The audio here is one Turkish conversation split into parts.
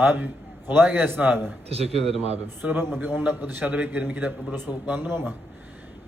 Abi kolay gelsin abi. Teşekkür ederim abi. Kusura bakma bir 10 dakika dışarıda beklerim 2 dakika burada soluklandım ama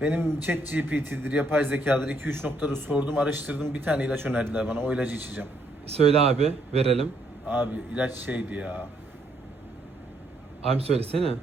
benim chat GPT'dir, yapay zekadır 2-3 noktaları sordum araştırdım bir tane ilaç önerdiler bana o ilacı içeceğim. Söyle abi, verelim. Abi ilaç şeydi ya. Abi söylesene.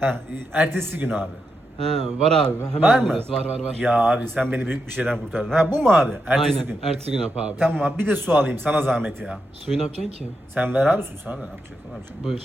Ha ertesi gün abi. Ha, var abi. Hemen Var mı? alırız. Var var var. Ya abi sen beni büyük bir şeyden kurtardın. Ha bu mu abi? Ertesi Aynen. gün. Ertesi gün yap abi. Tamam abi bir de su alayım sana zahmet ya. Suyu ne yapacaksın ki? Sen ver abi su sana ne yapacaksın? Ne yapacaksın? Buyur.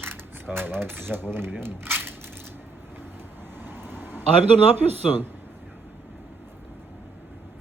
Sağ ol abi sıcaklarım biliyor musun? Abi dur ne yapıyorsun?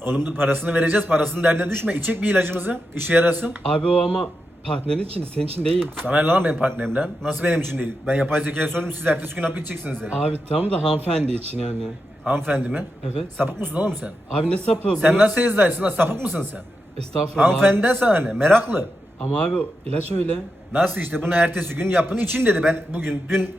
Oğlum dur parasını vereceğiz parasının derdine düşme. İçek bir ilacımızı işe yarasın. Abi o ama partnerin için, senin için değil. Sana ne lan benim partnerimden? Nasıl benim için değil? Ben yapay zekaya sordum siz ertesi gün hap içeceksiniz dedi. Abi tamam da hanımefendi için yani. Hanımefendi mi? Evet. Sapık mısın oğlum sen? Abi ne sapı Sen bu? nasıl ezdaysın lan? Sapık mısın sen? Estağfurullah. Hanımefendiden sana ne? Meraklı. Ama abi ilaç öyle. Nasıl işte bunu ertesi gün yapın için dedi. Ben bugün dün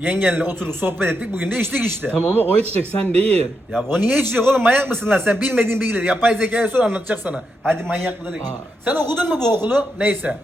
yengenle oturup sohbet ettik. Bugün de içtik işte. Tamam ama o içecek sen değil. Ya o niye içecek oğlum? Manyak mısın lan sen? Bilmediğin bilgileri yapay zekaya sor anlatacak sana. Hadi manyakları git. Aa. Sen okudun mu bu okulu? Neyse.